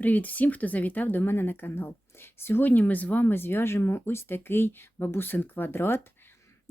Привіт всім, хто завітав до мене на канал. Сьогодні ми з вами зв'яжемо ось такий бабусин квадрат.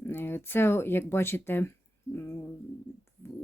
Е, Це, як бачите,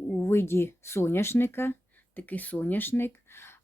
у виді соняшника, такий соняшник.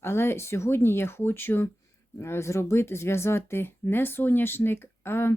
Але сьогодні я хочу е, зробити, зв'язати не соняшник, а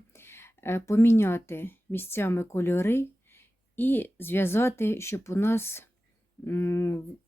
е, поміняти місцями кольори і зв'язати, щоб у нас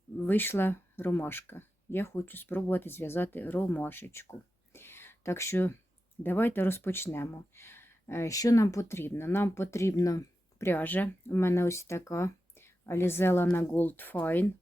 вийшла ромашка я хочу спробувати зв'язати ромашечку. Так що давайте розпочнемо. Е, Що нам потрібно? Нам потрібно пряжа. У мене ось така Alizella на Gold Fine.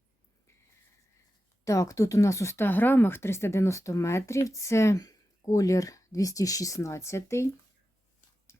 Так, тут у нас у 100 грамах 390 метрів. Це колір 216.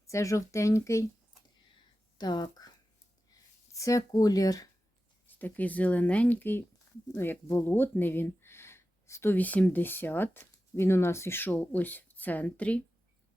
Це жовтенький. Так, це колір такий зелененький, ну, як болотний він. 180. Він у нас йшов ось в центрі.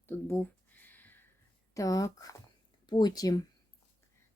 Тут був. Так, потім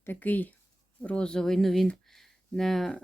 такий розовий, ну він на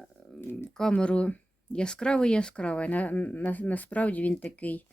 камеру яскравий яскравий, на, на, насправді він такий,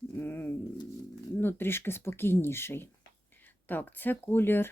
ну, трішки спокійніший. Так, це колір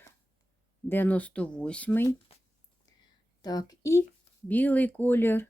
98. Так, і білий колір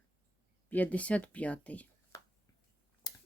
55.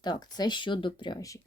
Так, це щодо пряжі.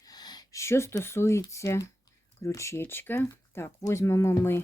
Що стосується крючечка, так, візьмемо ми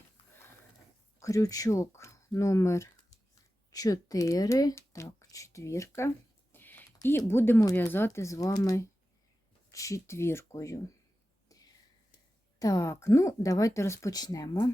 крючок номер 4, так, четвірка, і будемо в'язати з вами четвіркою. Так, ну, давайте розпочнемо.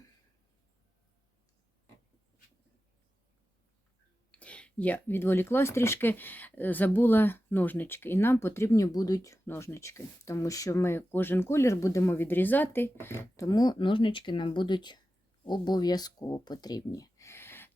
Я відволіклась трішки, е, забула ножнички, і нам потрібні будуть ножнички, тому що ми кожен колір будемо відрізати, тому ножнички нам будуть обов'язково потрібні.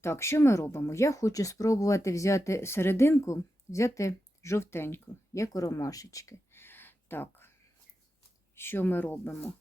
Так, що ми робимо? Я хочу спробувати взяти серединку, взяти жовтеньку, як у ромашечки. Так, що ми робимо?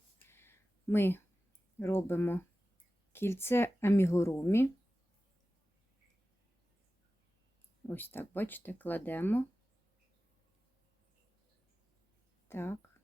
Ми робимо кільце амігурумі. Ось так, бачите, кладемо. Так.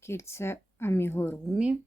Кільце амігурумі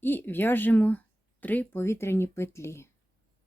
і в'яжемо три повітряні петлі.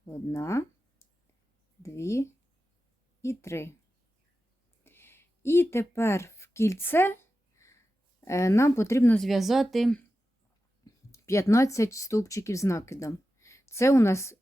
Одна, дві і три. І тепер в кільце е, нам потрібно зв'язати 15 стовпчиків з накидом. Це у нас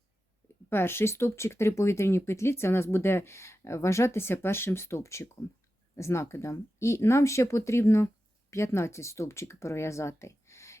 перший стовпчик, три повітряні петлі, це у нас буде е, вважатися першим стовпчиком з накидом. І нам ще потрібно 15 стовпчиків пров'язати.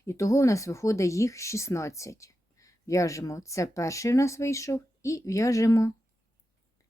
І того у нас виходить їх 16. В'яжемо, це перший у нас вийшов, і в'яжемо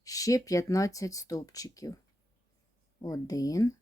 ще 15 стовпчиків. Один.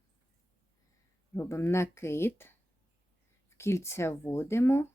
Робимо накид, в кільце вводимо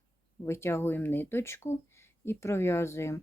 витягуємо ниточку і пров'язуємо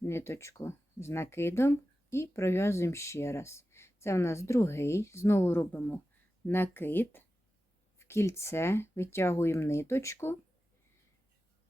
ниточку з накидом і пров'язуємо ще раз. Це у нас другий, знову робимо накид, в кільце, витягуємо ниточку,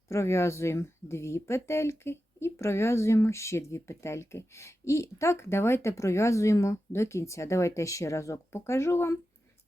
пров'язуємо дві петельки і пров'язуємо ще дві петельки. І так, давайте пров'язуємо до кінця. Давайте ще разок покажу вам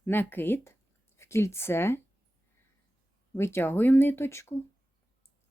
накид, в кільце, витягуємо ниточку,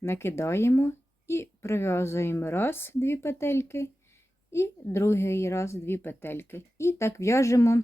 накидаємо і пров'язуємо раз дві петельки, і другий раз дві петельки. І так в'яжемо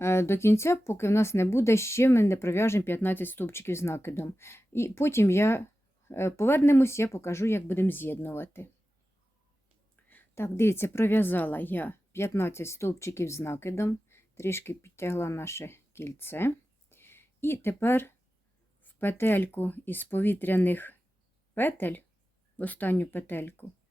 е, до кінця, поки в нас не буде, ще ми не пров'яжемо 15 стовпчиків з накидом. І потім я е, повернемось, я покажу, як будемо з'єднувати. Так, дивіться, пров'язала я 15 стовпчиків з накидом, трішки підтягла наше кільце. І тепер петельку із повітряних петель, в останню петельку,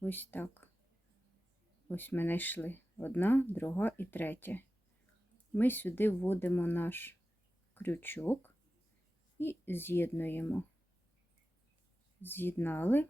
ось так. Ось ми знайшли одна, друга і третя. Ми сюди вводимо наш крючок і з'єднуємо. З'єднали,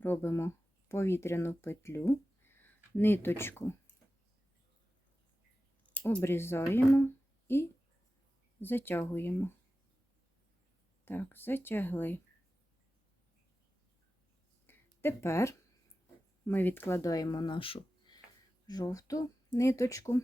робимо повітряну петлю, ниточку обрізаємо і затягуємо. Так, затягли. Тепер ми відкладаємо нашу жовту ниточку.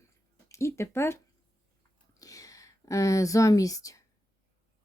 І тепер е, замість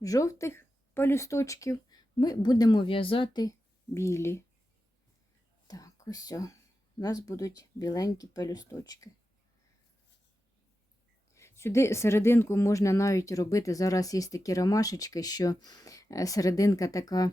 жовтих пелюсточків ми будемо в'язати білі. Так, ось. У нас будуть біленькі пелюсточки. Сюди серединку можна навіть робити. Зараз є такі ромашечки, що е, серединка така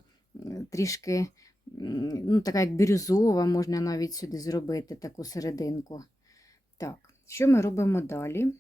трішки, ну, така як бірюзова, можна навіть сюди зробити таку серединку. Так, що ми робимо далі?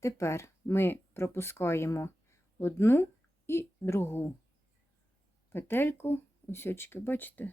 Тепер ми пропускаємо одну і другу петельку. Ось очки, бачите?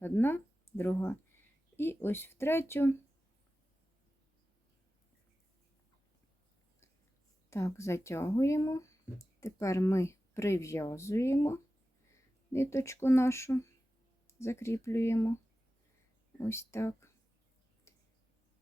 Одна, друга. І ось в третю. Так, затягуємо. Тепер ми прив'язуємо ниточку нашу, закріплюємо. Ось так.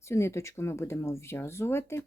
Цю ниточку ми будемо в'язувати.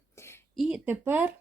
І тепер е,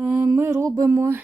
ми робимо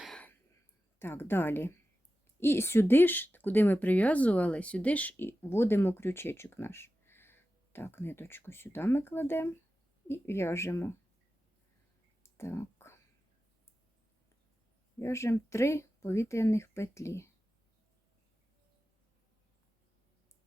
так, далі. І сюди ж, куди ми прив'язували, сюди ж і вводимо крючечок наш. Так, ниточку сюди ми кладемо і в'яжемо. Так. В'яжемо три повітряних петлі.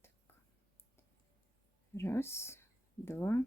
Так. Раз, два,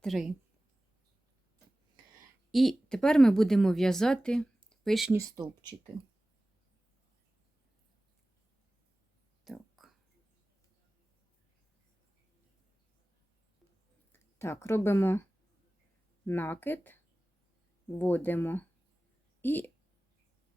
три. І тепер ми будемо в'язати пишні стовпчики. Так. Так, робимо накид, вводимо і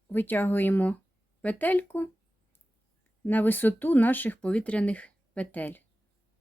витягуємо петельку на висоту наших повітряних петель.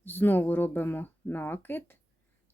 Знову робимо накид,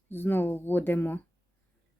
знову вводимо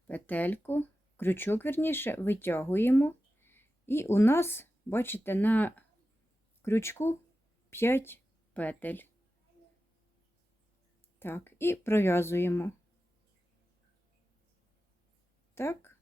петельку, крючок, верніше, витягуємо. І у нас, бачите, на крючку 5 петель. Так, і пров'язуємо. Так,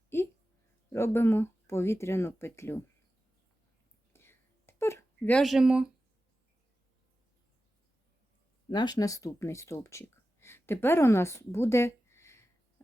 робимо повітряну петлю. Тепер в'яжемо наш наступний стовпчик. Тепер у нас буде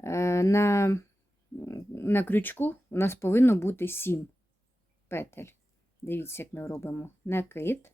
е, на, на крючку у нас повинно бути 7 петель. Дивіться, як ми робимо накид,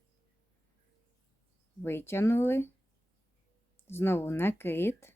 витягнули, знову накид,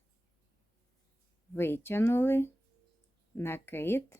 витягнули, накид,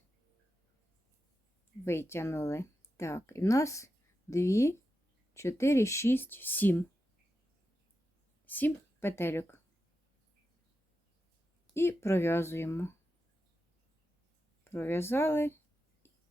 витягнули. Так, і в нас 2, 4, 6, 7. 7 петельок. І пров'язуємо. Пров'язали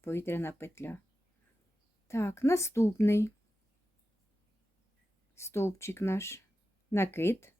повітряна петля. Так, наступний стовпчик наш. Накид.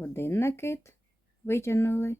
Один накид витягнули,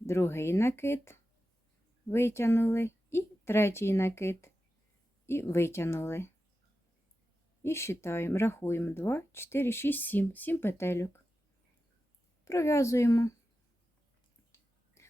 другий накид витягнули і третій накид і витягнули. І считаємо, рахуємо 2, 4, 6, 7, 7 петельок. Пров'язуємо.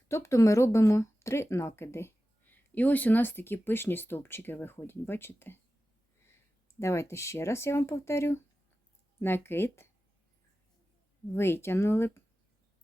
Тобто ми робимо 3 накиди. І ось у нас такі пишні стовпчики виходять, бачите? Давайте ще раз я вам повторю. Накид, витягнули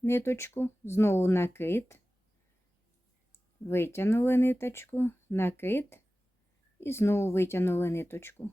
ниточку, знову накид, витягнули ниточку, накид і знову витягнули ниточку.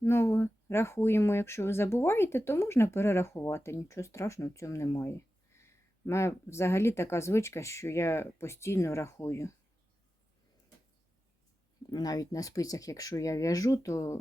Знову рахуємо, якщо ви забуваєте, то можна перерахувати, нічого страшного в цьому немає. У мене взагалі така звичка, що я постійно рахую. Навіть на спицях, якщо я в'яжу, то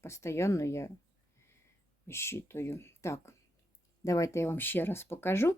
постійно я вищитую. Так, давайте я вам ще раз покажу.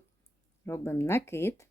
Робимо накид,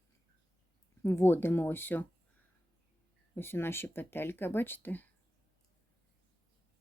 вводимо ось, ось у наші петельки, бачите?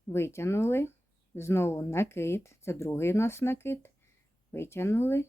Витягнули, знову накид, це другий у нас накид, витягнули,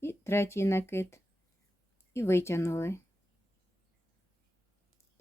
і третій накид, і витягнули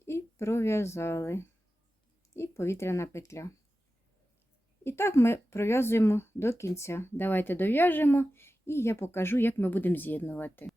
і пров'язали, і повітряна петля. І так ми пров'язуємо до кінця. Давайте дов'яжемо, і я покажу, як ми будемо з'єднувати.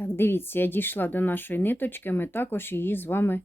Так, дивіться, я дійшла до нашої ниточки, ми також її з вами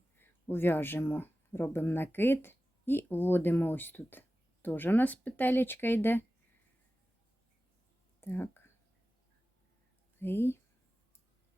ув'яжемо. Робимо накид, І вводимо ось тут. Теж у нас петелечка йде. Так. І,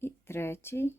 і третій.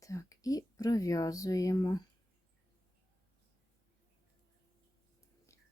Так, і пров'язуємо.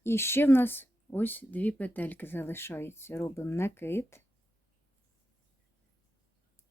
І ще в нас ось дві петельки залишаються. Робимо накид,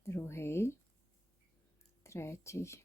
другий, третій.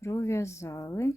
Пров'язали.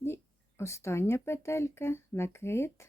І остання петелька, накид,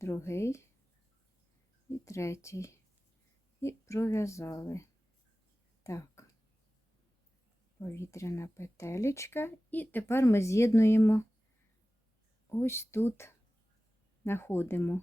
другий і третій. І пров'язали. Так, повітряна петелечка. І тепер ми з'єднуємо ось тут, знаходимо.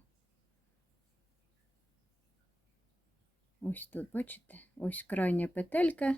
Ось тут, бачите? Ось крайня петелька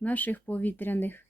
наших повітряних.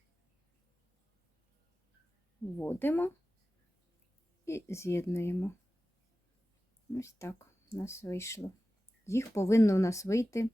Вводимо і з'єднуємо. Ось так у нас вийшло. Їх повинно у нас вийти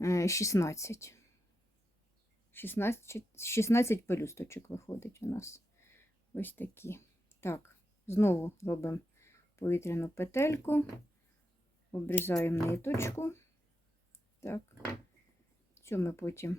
е, 16. 16, 16 пелюсточок виходить у нас. Ось такі. Так, знову робимо повітряну петельку, обрізаємо ниточку. Так, цю ми потім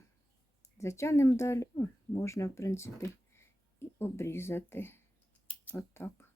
затягнемо далі. О, можна, в принципі, і обрізати. Отак.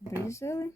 Обрізали.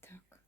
Так.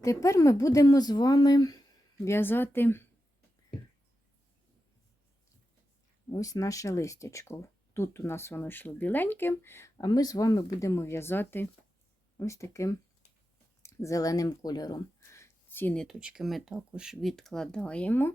Тепер ми будемо з вами в'язати ось наше листячко. Тут у нас воно йшло біленьким, а ми з вами будемо в'язати ось таким зеленим кольором. Ці ниточки ми також відкладаємо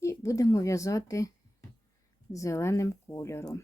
і будемо в'язати зеленим кольором.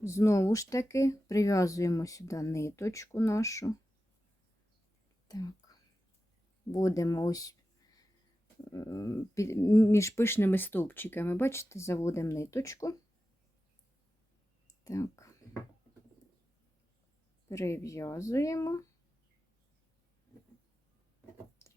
Знову ж таки прив'язуємо сюди ниточку нашу. Так, будемо ось між пишними стовпчиками, бачите, заводимо ниточку. Так, прив'язуємо.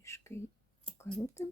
Трішки покрутимо.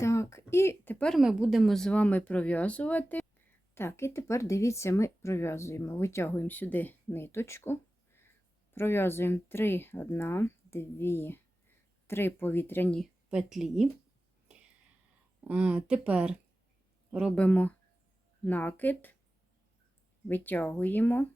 Так, і тепер ми будемо з вами пров'язувати. Так, і тепер дивіться, ми пров'язуємо. Витягуємо сюди ниточку, пров'язуємо 3, 1, 2, 3 повітряні петлі. Тепер робимо накид, витягуємо,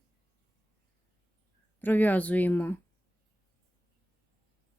пров'язуємо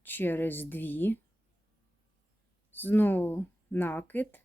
через 2, знову накид,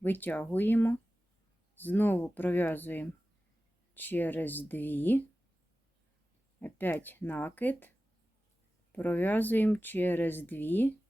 витягуємо. Знову пров'язуємо через дві, опять накид, пров'язуємо через дві.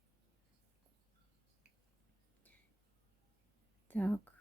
Так.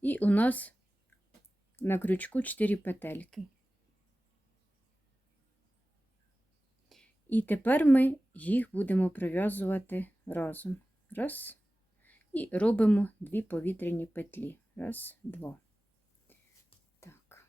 І у нас на крючку 4 петельки. І тепер ми їх будемо пров'язувати разом. Раз. І робимо дві повітряні петлі. Раз, два. Так.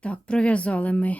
Так, пров'язали ми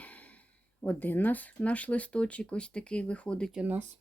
один наш, наш листочок, ось такий виходить у нас.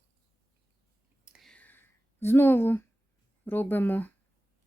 Знову робимо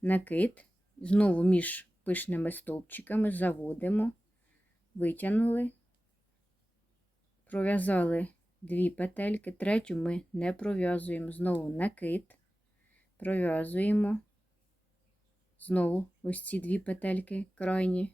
накид, знову між пишними стовпчиками заводимо, витягнули, пров'язали дві петельки, третю ми не пров'язуємо, знову накид, пров'язуємо, знову ось ці дві петельки крайні,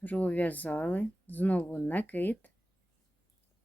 пров'язали, знову накид,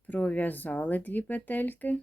пров'язали дві петельки,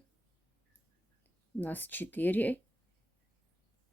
у нас чотири,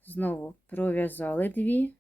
знову пров'язали дві,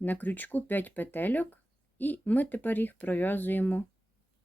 на крючку 5 петельок, і ми тепер їх пров'язуємо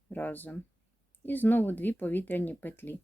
разом. І знову дві повітряні петлі.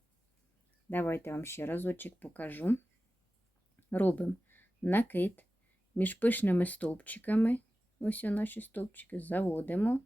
Давайте вам ще разочок покажу. Робимо накид між пишними стовпчиками. Ось наші стовпчики, заводимо,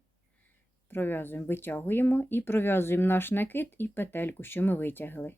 пров'язуємо, витягуємо і пров'язуємо наш накид і петельку, що ми витягли.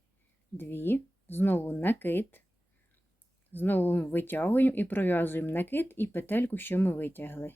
Дві, знову накид, знову витягуємо і пров'язуємо накид і петельку, що ми витягли.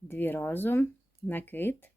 Дві разом, накид,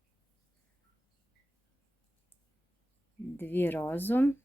дві разом,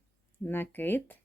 накид,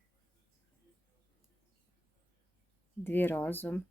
дві разом,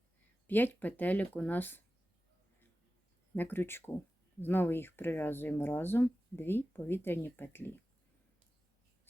п'ять петелек у нас на крючку. Знову їх прив'язуємо разом, дві повітряні петлі.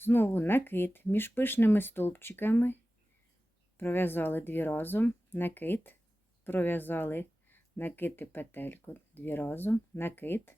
Знову накид між пишними стовпчиками, пров'язали дві разом, накид, пров'язали. Накид і петельку, дві разом, накид,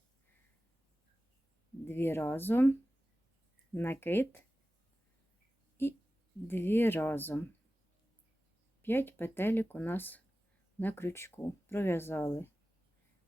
дві разом, накид. І дві разом. П'ять петелек у нас на крючку. Пров'язали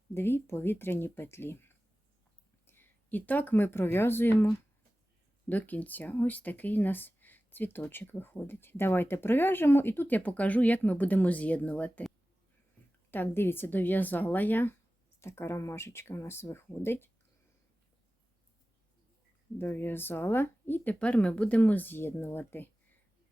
дві повітряні петлі. І так ми пров'язуємо до кінця. Ось такий у нас цвіточок виходить. Давайте пров'яжемо, і тут я покажу, як ми будемо з'єднувати. Так, дивіться, дов'язала я. Така ромашечка у нас виходить. Дов'язала, і тепер ми будемо з'єднувати.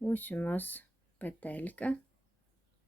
Ось у нас петелька.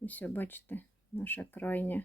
Ось, бачите, наша крайня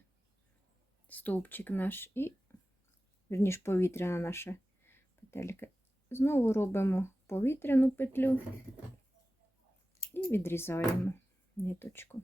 стовпчик наш і, верніше, повітряна наша петелька. Знову робимо повітряну петлю і відрізаємо ниточку.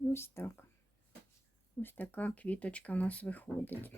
Ось так. Ось така квіточка у нас виходить.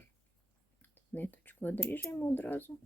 Ниточку одріжемо одразу.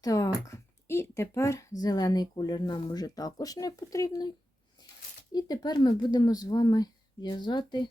Так, і тепер зелений колір нам уже також не потрібний. І тепер ми будемо з вами в'язати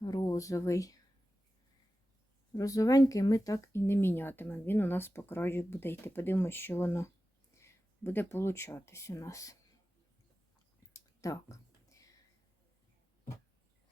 розовий. Розовенький ми так і не мінятимемо. Він у нас по краю буде йти. Подивимося, що воно буде получатись у нас. Так.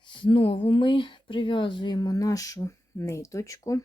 Знову ми прив'язуємо нашу ниточку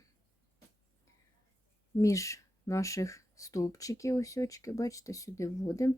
між наших стовпчиків, ось очки, бачите, сюди вводимо.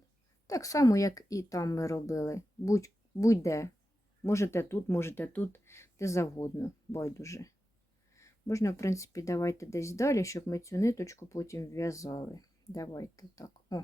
Так само, як і там ми робили. Будь-де. Будь можете тут, можете тут, де завгодно, байдуже. Можна, в принципі, давайте десь далі, щоб ми цю ниточку потім в'язали. Давайте так. О,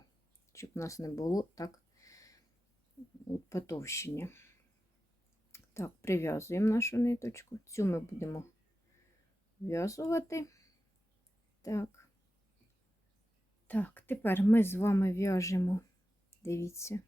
щоб у нас не було так потовщення. Так, прив'язуємо нашу ниточку. Цю ми будемо в'язувати. Так. Так, тепер ми з вами в'яжемо, дивіться,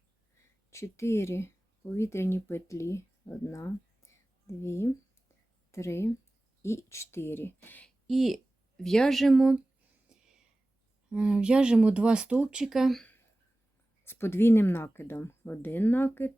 4 повітряні петлі. Одна, дві, три і 4. І в'яжемо е, в'яжемо два стовпчика з подвійним накидом. Один накид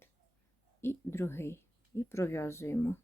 і другий. І пров'язуємо.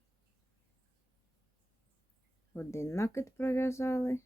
Один накид пров'язали,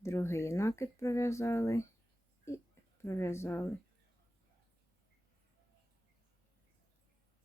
другий накид пров'язали і пров'язали.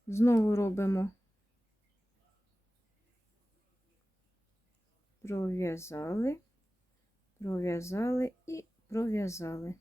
Знову робимо пров'язали, пров'язали і пров'язали.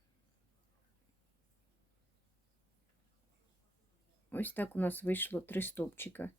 Ось так у нас вийшло три стовпчика.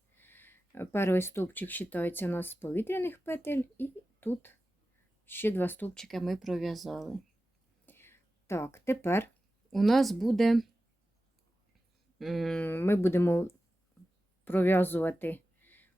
Перший стовпчик вважається у нас з повітряних петель, і тут ще два стовпчика ми пров'язали. Так, тепер у нас буде, ми будемо пров'язувати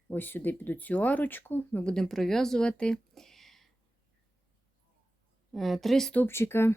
ось сюди під цю арочку, ми будемо пров'язувати е, три стовпчика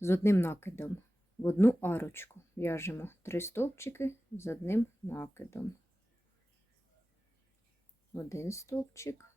з одним накидом. В одну арочку в'яжемо три стовпчики з одним накидом. Один стовпчик,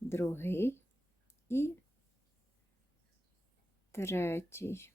другий і третій.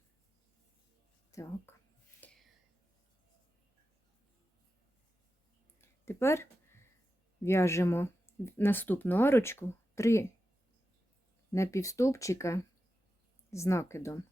Так. Тепер в'яжемо наступну арочку три напівстовпчика з накидом.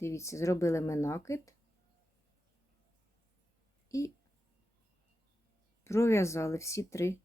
Дивіться, зробили ми накид і пров'язали всі три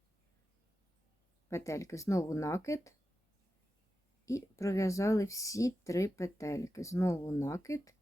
петельки. Знову накид і пров'язали всі три петельки. Знову накид,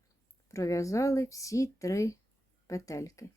пров'язали всі три петельки.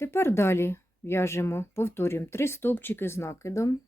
Тепер далі в'яжемо, повторюємо три стовпчики з накидом,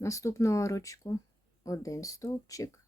наступну арочку, один стовпчик,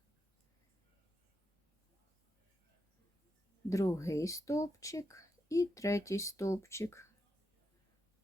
другий стовпчик і третій стовпчик,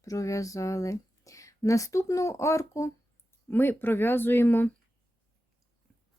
пров'язали. Наступну арку ми пров'язуємо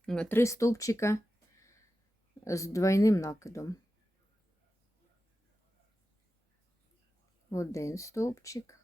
е, три стовпчика з двойним накидом. Один стовпчик.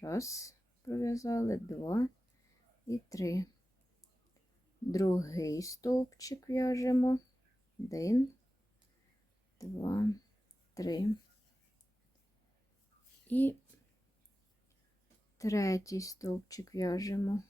Раз, пров'язали, два і три. Другий стовпчик в'яжемо. Один, два, три. І третій стовпчик в'яжемо.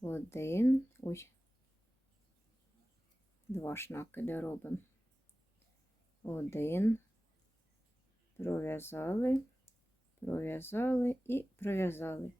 Один. Ой. Два ж накиди робимо. Один. Пров'язали, пров'язали і пров'язали.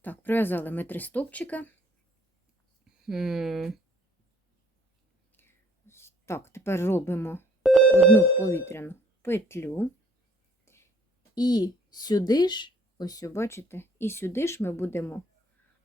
Так, пров'язали ми три стовпчика. Так, тепер робимо одну повітряну петлю. І сюди ж, ось бачите, і сюди ж ми будемо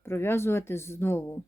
пров'язувати знову.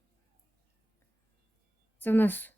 Це в нас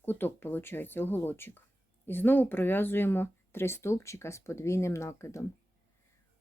куток, виходить, уголочок. І знову пров'язуємо три стовпчика з подвійним накидом.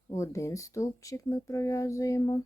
Один стовпчик ми пров'язуємо.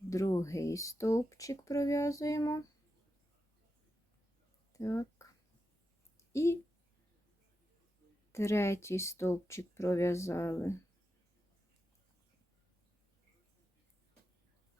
Другий стовпчик пров'язуємо. Так. І третій стовпчик пров'язали.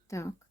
Так.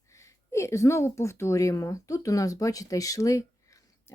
І знову повторюємо. Тут у нас, бачите, йшли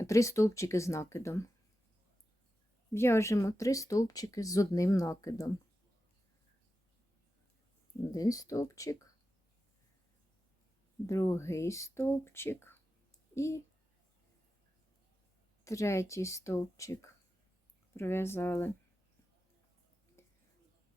три стовпчики з накидом. В'яжемо три стовпчики з одним накидом. Один стовпчик другий стовпчик і третій стовпчик пров'язали.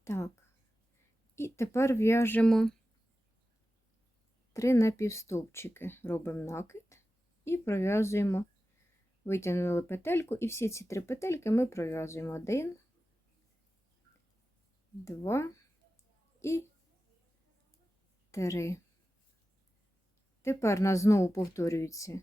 Так, і тепер в'яжемо три напівстовпчики, робимо накид і пров'язуємо, витягнули петельку, і всі ці три петельки ми пров'язуємо. Один, два і три. Тепер у нас знову повторюється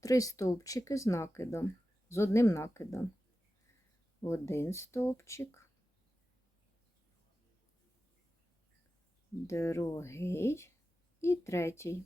три стовпчики з накидом, з одним накидом. Один стовпчик, другий і третій.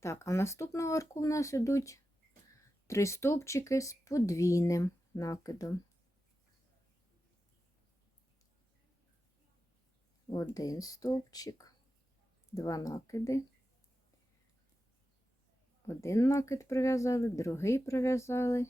Так, а в наступну арку у нас йдуть три стовпчики з подвійним накидом. Один стовпчик два накиди. Один накид пров'язали, другий пров'язали.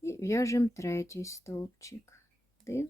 І в'яжемо третій стовпчик. Один,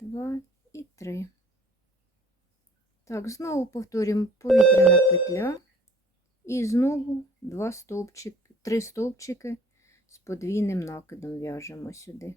два і три. Так, знову повторюємо повітряна петля. І знову два стовпчики, три стовпчики з подвійним накидом в'яжемо сюди.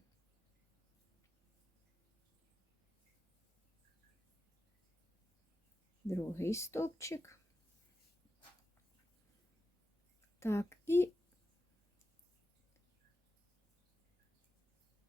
другий стовпчик. Так, і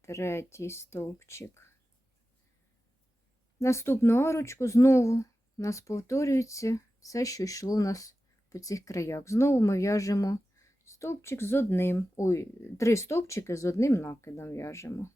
третій стовпчик. Наступну арочку знову у нас повторюється все, що йшло у нас по цих краях. Знову ми в'яжемо стовпчик з одним, ой, три стовпчики з одним накидом в'яжемо.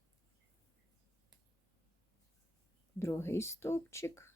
Другий стовпчик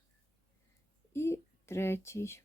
і третій.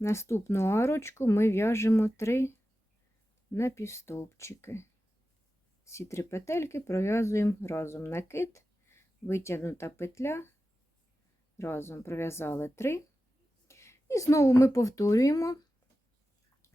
Наступну арочку ми в'яжемо три напівстовпчики. Всі три петельки пров'язуємо разом накид, витягнута петля, разом пров'язали три. І знову ми повторюємо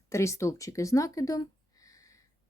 три стовпчики з накидом,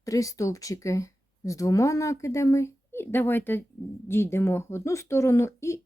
три стовпчики з двома накидами. І давайте дійдемо в одну сторону і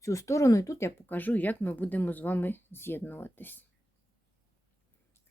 цю сторону, і тут я покажу, як ми будемо з вами з'єднуватись.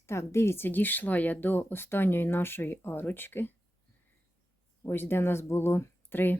Так, дивіться, дійшла я до останньої нашої арочки. Ось де в нас було три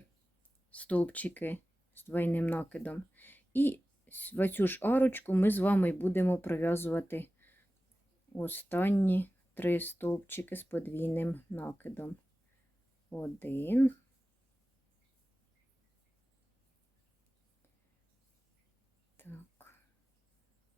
стовпчики двойним накидом. І в цю ж арочку ми з вами будемо пров'язувати останні три стовпчики з подвійним накидом. Один.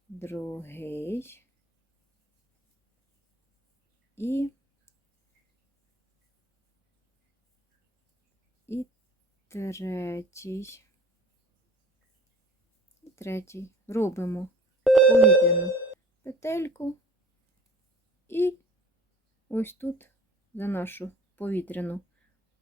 другий. і, і третій. Третій. Робимо повітряну петельку і ось тут за нашу повітряну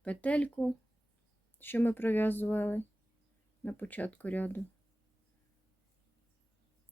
петельку, що ми пров'язували на початку ряду.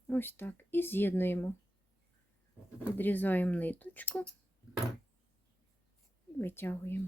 Ось так. І з'єднуємо. Відрізаємо ниточку і витягуємо.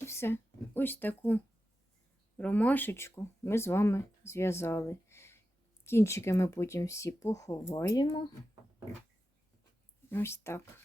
І все. Ось таку ромашечку ми з вами зв'язали. Кінчики ми потім всі поховаємо. Ось так.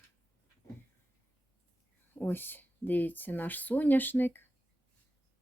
Ось, дивіться, наш соняшник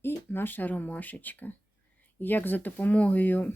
і наша ромашечка. І як за допомогою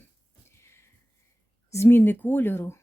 зміни кольору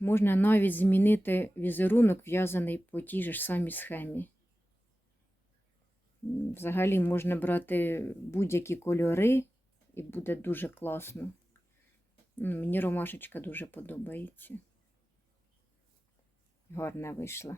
можна навіть змінити візерунок, в'язаний по тій же ж самій схемі. Взагалі можна брати будь-які кольори, і буде дуже класно. Ну, Мені ромашечка дуже подобається. Гарна вийшла.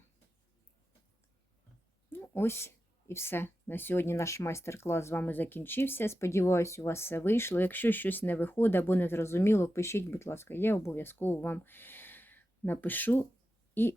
Ну, ось і все. На сьогодні наш майстер-клас з вами закінчився. Сподіваюсь, у вас все вийшло. Якщо щось не виходить або не зрозуміло, пишіть, будь ласка, я обов'язково вам напишу і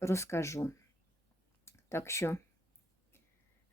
розкажу. Так що,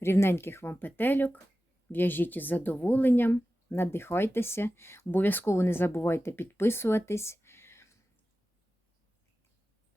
рівненьких вам петельок, в'яжіть із задоволенням, надихайтеся, обов'язково не забувайте підписуватись,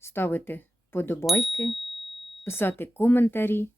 ставити подобайки, писати коментарі.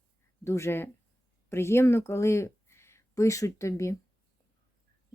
Дуже приємно, коли пишуть тобі.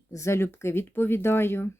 Залюбки відповідаю.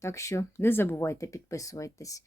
Так що не забувайте підписуватись.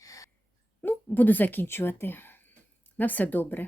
Ну, буду закінчувати. На все добре.